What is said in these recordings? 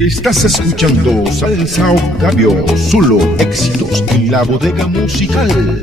Estás escuchando Salsa Octavio, solo éxitos en la bodega musical.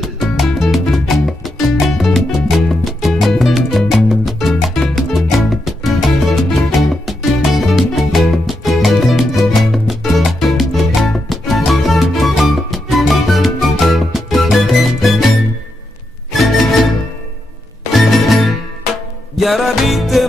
Yarabite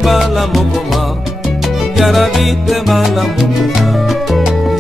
jarabi tɛ b'a la mɔgɔma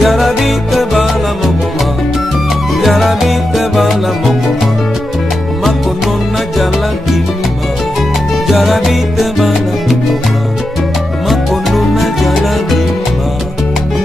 jarabi tɛ b'a la mɔgɔma jarabi tɛ b'a la mɔgɔma makɔnɔ na jala gilima. Jarabi tɛ b'a la mɔgɔma makɔnɔ na jala gilima.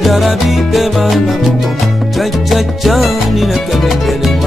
Jarabi tɛ b'a la mɔgɔma cacaca ni na kɛmɛ kelen ma.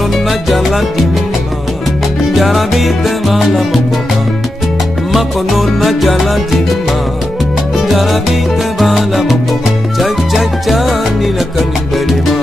nonna jala dimima jarabi tema la mokoma mako nonna jala dimima jarabi tema la mokoma chak chak chani la kanimbelima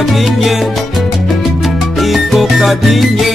kabinye iko kabinye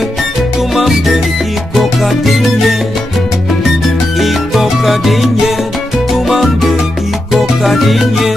tumambe iko kabinye iko kabinye tumambe iko kabinye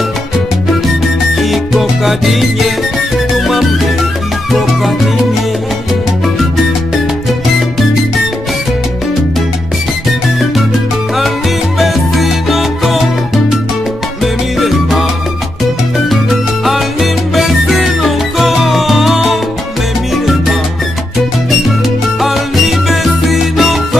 iko kabinye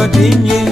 Academie